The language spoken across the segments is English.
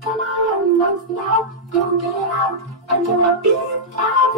Come on, let's now go get out and do a big out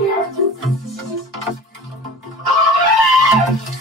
here.